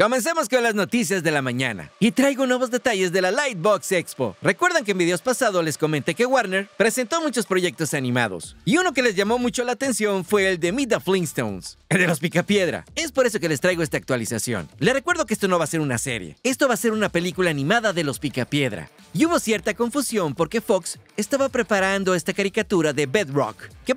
Comencemos con las noticias de la mañana. Y traigo nuevos detalles de la Lightbox Expo. Recuerdan que en videos pasados les comenté que Warner presentó muchos proyectos animados. Y uno que les llamó mucho la atención fue el de Meet the Flintstones, el de los Picapiedra. Es por eso que les traigo esta actualización. Les recuerdo que esto no va a ser una serie. Esto va a ser una película animada de los Picapiedra. Y hubo cierta confusión porque Fox estaba preparando esta caricatura de Bedrock, que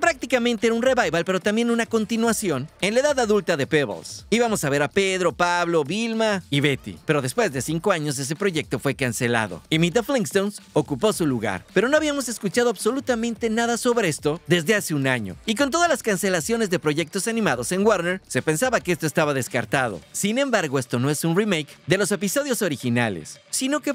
prácticamente era un revival pero también una continuación en la edad adulta de Pebbles. Íbamos a ver a Pedro, Pablo, Vilma y Betty, pero después de cinco años ese proyecto fue cancelado y Meet the Flintstones ocupó su lugar. Pero no habíamos escuchado absolutamente nada sobre esto desde hace un año. Y con todas las cancelaciones de proyectos animados en Warner, se pensaba que esto estaba descartado. Sin embargo, esto no es un remake de los episodios originales, sino que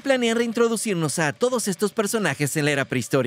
planean reintroducirnos a todos estos personajes en la era prehistórica,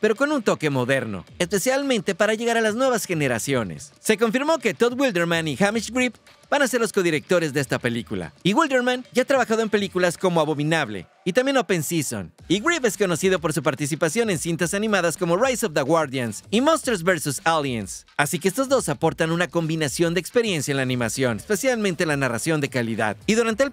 pero con un toque moderno, especialmente para llegar a las nuevas generaciones. Se confirmó que Todd Wilderman y Hamish Grip van a ser los codirectores de esta película. Y Wilderman ya ha trabajado en películas como Abominable y también Open Season. Y Gribb es conocido por su participación en cintas animadas como Rise of the Guardians y Monsters vs. Aliens. Así que estos dos aportan una combinación de experiencia en la animación, especialmente la narración de calidad. Y durante el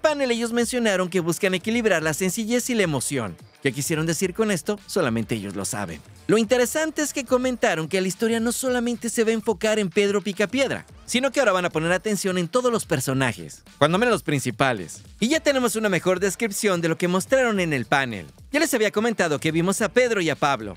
panel ellos mencionaron que buscan equilibrar la sencillez y la emoción. ¿Qué quisieron decir con esto? Solamente ellos lo saben. Lo interesante es que comentaron que la historia no solamente se va a enfocar en Pedro Picapiedra, sino que ahora van a poner atención en todos los personajes, cuando menos los principales. Y ya tenemos una mejor descripción de lo que mostraron en el panel. Ya les había comentado que vimos a Pedro y a Pablo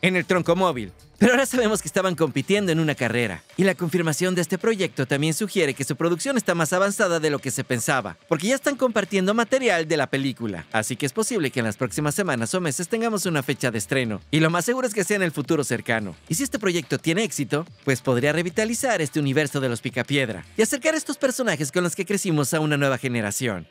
en el tronco móvil, pero ahora sabemos que estaban compitiendo en una carrera. Y la confirmación de este proyecto también sugiere que su producción está más avanzada de lo que se pensaba, porque ya están compartiendo material de la película. Así que es posible que en las próximas semanas o meses tengamos una fecha de estreno. Y lo más seguro es que sea en el futuro cercano. Y si este proyecto tiene éxito, pues podría revitalizar este universo de los Picapiedra y acercar estos personajes con los que crecimos a una nueva generación.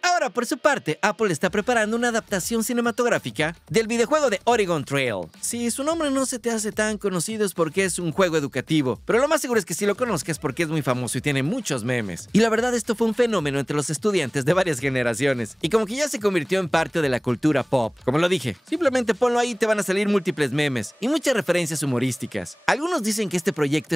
Ahora, por su parte, Apple está preparando una adaptación cinematográfica del videojuego de Oregon Trail. Si su nombre no se te hace tan conocido, es porque es un juego educativo, pero lo más seguro es que si lo conozcas porque es muy famoso y tiene muchos memes. Y la verdad esto fue un fenómeno entre los estudiantes de varias generaciones, y como que ya se convirtió en parte de la cultura pop. Como lo dije, simplemente ponlo ahí y te van a salir múltiples memes y muchas referencias humorísticas. Algunos dicen que este proyecto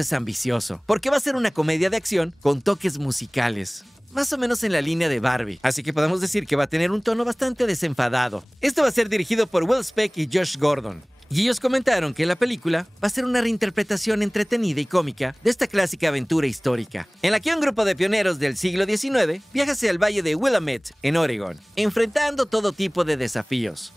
es ambicioso, porque va a ser una comedia de acción con toques musicales más o menos en la línea de Barbie, así que podemos decir que va a tener un tono bastante desenfadado. Esto va a ser dirigido por Will Speck y Josh Gordon. Y ellos comentaron que la película va a ser una reinterpretación entretenida y cómica de esta clásica aventura histórica, en la que un grupo de pioneros del siglo XIX viaja hacia el valle de Willamette, en Oregon, enfrentando todo tipo de desafíos.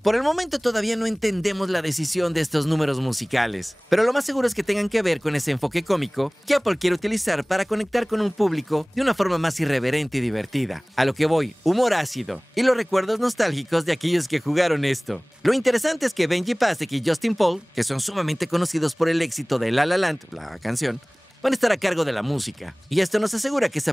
Por el momento todavía no entendemos la decisión de estos números musicales, pero lo más seguro es que tengan que ver con ese enfoque cómico que Apple quiere utilizar para conectar con un público de una forma más irreverente y divertida. A lo que voy, humor ácido y los recuerdos nostálgicos de aquellos que jugaron esto. Lo interesante es que Benji Pasek y Justin Paul, que son sumamente conocidos por el éxito de La La Land, la canción, van a estar a cargo de la música. Y esto nos asegura que esa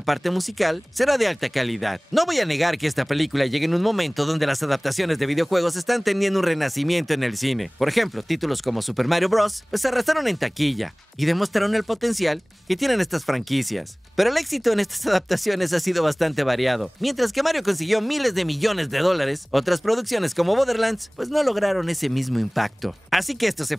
parte musical será de alta calidad. No voy a negar que esta película llegue en un momento donde las adaptaciones de videojuegos están teniendo un renacimiento en el cine. Por ejemplo, títulos como Super Mario Bros. pues se arrastraron en taquilla y demostraron el potencial que tienen estas franquicias. Pero el éxito en estas adaptaciones ha sido bastante variado. Mientras que Mario consiguió miles de millones de dólares, otras producciones como Borderlands pues no lograron ese mismo impacto. Así que esto se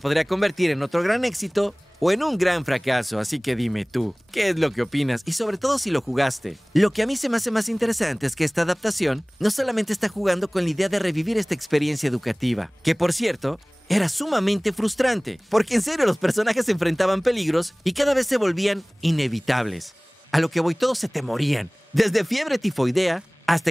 podría convertir en otro gran éxito o en un gran fracaso, así que dime tú, ¿qué es lo que opinas? Y sobre todo si lo jugaste. Lo que a mí se me hace más interesante es que esta adaptación no solamente está jugando con la idea de revivir esta experiencia educativa, que por cierto, era sumamente frustrante, porque en serio los personajes se enfrentaban peligros y cada vez se volvían inevitables. A lo que voy todos se te morían, desde fiebre tifoidea hasta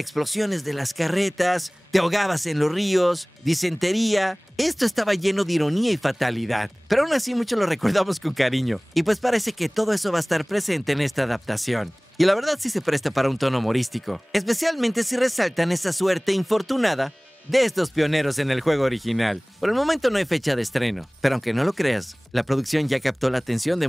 explosiones de las carretas, te ahogabas en los ríos, disentería. Esto estaba lleno de ironía y fatalidad, pero aún así muchos lo recordamos con cariño. Y pues parece que todo eso va a estar presente en esta adaptación. Y la verdad sí se presta para un tono humorístico, especialmente si resaltan esa suerte infortunada de estos pioneros en el juego original. Por el momento no hay fecha de estreno, pero aunque no lo creas, la producción ya captó la atención de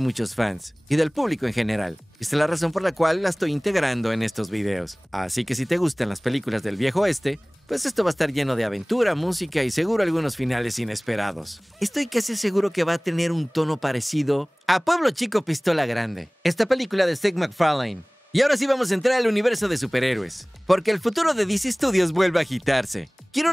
muchos fans y del público en general. Esta es la razón por la cual la estoy integrando en estos videos. Así que si te gustan las películas del viejo oeste, pues esto va a estar lleno de aventura, música y seguro algunos finales inesperados. Estoy casi seguro que va a tener un tono parecido a Pueblo Chico Pistola Grande, esta película de Seth MacFarlane. Y ahora sí vamos a entrar al universo de superhéroes, porque el futuro de DC Studios vuelve a agitarse. Quiero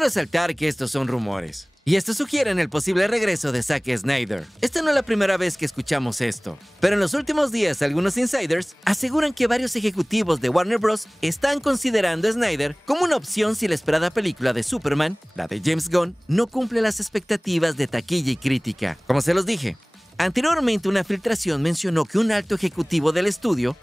resaltar que estos son rumores. Y esto sugiere el posible regreso de Zack Snyder. Esta no es la primera vez que escuchamos esto, pero en los últimos días algunos insiders aseguran que varios ejecutivos de Warner Bros. están considerando Snyder como una opción si la esperada película de Superman, la de James Gunn, no cumple las expectativas de taquilla y crítica. Como se los dije, Anteriormente, una filtración mencionó que un alto ejecutivo del estudio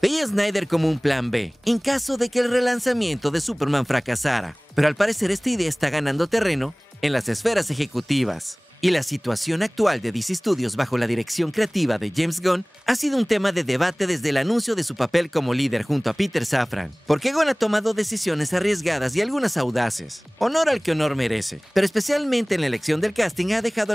veía a Snyder como un plan B, en caso de que el relanzamiento de Superman fracasara. Pero al parecer esta idea está ganando terreno en las esferas ejecutivas. Y la situación actual de DC Studios bajo la dirección creativa de James Gunn ha sido un tema de debate desde el anuncio de su papel como líder junto a Peter Safran, porque Gunn ha tomado decisiones arriesgadas y algunas audaces. Honor al que honor merece, pero especialmente en la elección del casting ha dejado a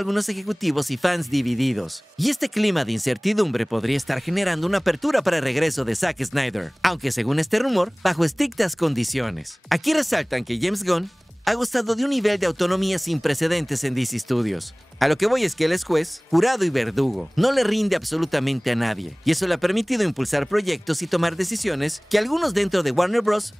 algunos ejecutivos y fans divididos. Y este clima de incertidumbre podría estar generando una apertura para el regreso de Zack Snyder, aunque según este rumor, bajo estrictas condiciones. Aquí resaltan que James Gunn ha gustado de un nivel de autonomía sin precedentes en DC Studios. A lo que voy es que él es juez, jurado y verdugo. No le rinde absolutamente a nadie. Y eso le ha permitido impulsar proyectos y tomar decisiones que algunos dentro de Warner Bros.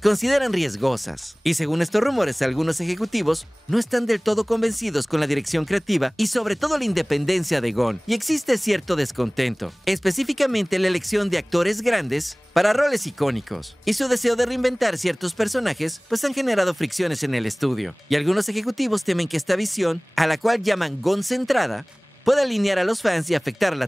consideran riesgosas. Y según estos rumores, algunos ejecutivos no están del todo convencidos con la dirección creativa y sobre todo la independencia de Gon. Y existe cierto descontento, específicamente la elección de actores grandes para roles icónicos. Y su deseo de reinventar ciertos personajes pues han generado fricciones en el estudio. Y algunos ejecutivos temen que esta visión, a la cual llaman Gon centrada, puede alinear a los fans y afectar la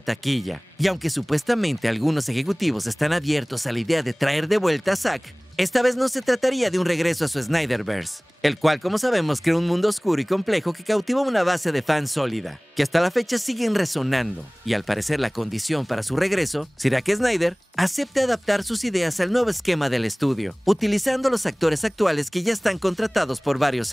taquilla. Y aunque supuestamente algunos ejecutivos están abiertos a la idea de traer de vuelta a Zack, esta vez no se trataría de un regreso a su Snyderverse, el cual, como sabemos, crea un mundo oscuro y complejo que cautiva una base de fans sólida, que hasta la fecha siguen resonando, y al parecer la condición para su regreso será que Snyder acepte adaptar sus ideas al nuevo esquema del estudio, utilizando los actores actuales que ya están contratados por varios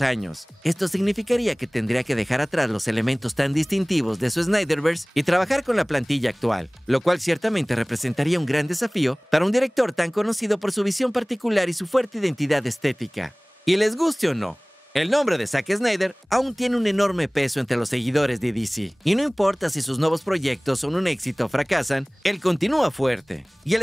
años. Esto significaría que tendría que dejar atrás los elementos tan distintivos de su Snyderverse y trabajar con la plantilla actual, lo cual ciertamente representaría un gran desafío para un director tan conocido por su visión particular y su fuerte identidad estética. Y les guste o no, el nombre de Zack Snyder aún tiene un enorme peso entre los seguidores de DC, y no importa si sus nuevos proyectos son un éxito o fracasan, él continúa fuerte. Y el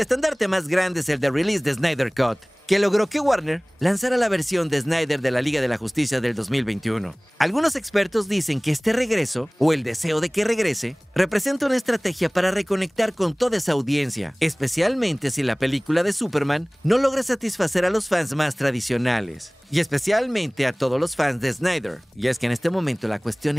estandarte más grande es el de release de Snyder Cut, que logró que Warner lanzara la versión de Snyder de la Liga de la Justicia del 2021. Algunos expertos dicen que este regreso, o el deseo de que regrese, representa una estrategia para reconectar con toda esa audiencia, especialmente si la película de Superman no logra satisfacer a los fans más tradicionales y especialmente a todos los fans de Snyder. Y es que en este momento la cuestión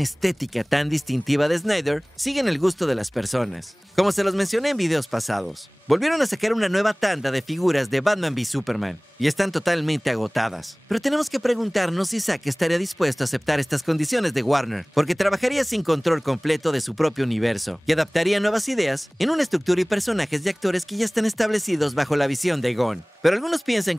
estética tan distintiva de Snyder sigue en el gusto de las personas. Como se los mencioné en videos pasados, volvieron a sacar una nueva tanda de figuras de Batman v Superman y están totalmente agotadas. Pero tenemos que preguntarnos si Zack estaría dispuesto a aceptar estas condiciones de Warner, porque trabajaría sin control completo de su propio universo y adaptaría nuevas ideas en una estructura y personajes de actores que ya están establecidos bajo la visión de Gon. Pero algunos piensan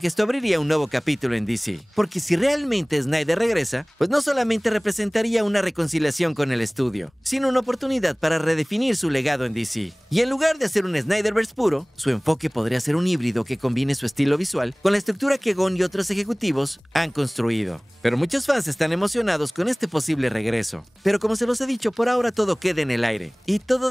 que esto abriría un nuevo capítulo en DC, porque si realmente Snyder regresa, pues no solamente representaría una reconciliación con el estudio, sino una oportunidad para redefinir su legado en DC. Y en lugar de hacer un Snyderverse puro, su enfoque podría ser un híbrido que combine su estilo visual con la estructura que Gon y otros ejecutivos han construido. Pero muchos fans están emocionados con este posible regreso. Pero como se los he dicho, por ahora todo queda en el aire. Y todo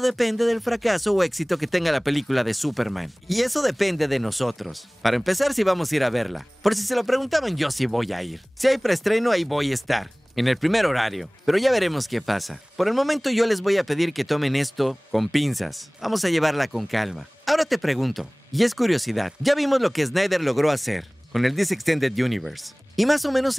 depende del fracaso o éxito que tenga la película de Superman. Y eso depende de nosotros. Para empezar, si vamos a ir a verla. Por si se lo preguntaban, yo sí voy a ir. Si hay preestreno, ahí voy a estar. En el primer horario. Pero ya veremos qué pasa. Por el momento yo les voy a pedir que tomen esto con pinzas. Vamos a llevarla con calma. Ahora te pregunto, y es curiosidad, ya vimos lo que Snyder logró hacer con el DC Extended Universe. Y más o menos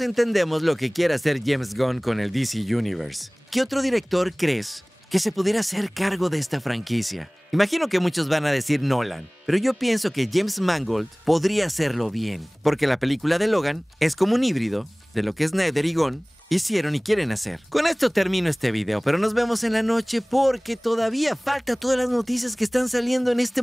entendemos lo que quiere hacer James Gunn con el DC Universe. ¿Qué otro director crees que se pudiera hacer cargo de esta franquicia? Imagino que muchos van a decir Nolan, pero yo pienso que James Mangold podría hacerlo bien, porque la película de Logan es como un híbrido de lo que Snyder y Gunn hicieron y quieren hacer. Con esto termino este video, pero nos vemos en la noche porque todavía falta todas las noticias que están saliendo en este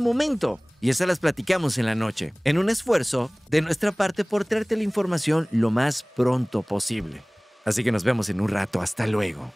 momento. Y esas las platicamos en la noche, en un esfuerzo de nuestra parte por traerte la información lo más pronto posible. Así que nos vemos en un rato, hasta luego.